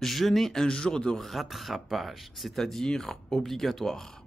jeûner un jour de rattrapage, c'est-à-dire obligatoire,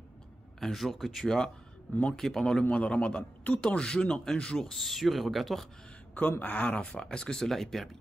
un jour que tu as manqué pendant le mois de Ramadan, tout en jeûnant un jour surérogatoire comme Arafat. Est-ce que cela est permis?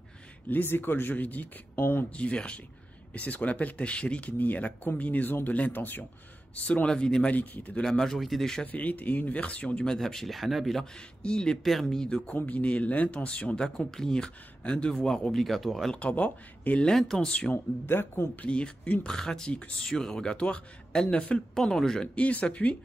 Les écoles juridiques ont divergé. Et c'est ce qu'on appelle tashrik la combinaison de l'intention. Selon l'avis des Malikites et de la majorité des Shafi'ites et une version du madhab chez les Hanabila, il est permis de combiner l'intention d'accomplir un devoir obligatoire al-qada et l'intention d'accomplir une pratique surérogatoire al-nafil pendant le jeûne. Il s'appuie,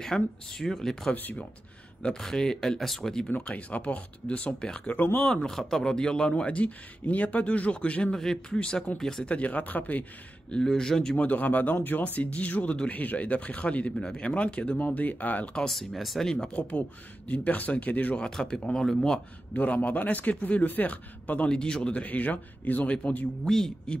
sur les preuves suivantes d'après Al-Aswad ibn Qais, rapporte de son père que Omar ibn Khattab a dit Il n'y a pas de jour que j'aimerais plus accomplir, c'est-à-dire rattraper le jeûne du mois de Ramadan durant ces dix jours de Dhul Hijjah. Et d'après Khalid ibn Abi Imran, qui a demandé à Al-Qasim et à Salim à propos d'une personne qui a déjà rattrapé pendant le mois de Ramadan, est-ce qu'elle pouvait le faire pendant les dix jours de Dhul Hijjah Ils ont répondu Oui, il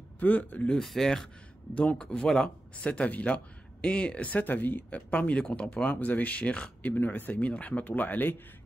peut le faire. Donc voilà cet avis-là. Et cet avis, parmi les contemporains, vous avez Sheikh Ibn Uthaymin,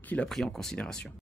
qui l'a pris en considération.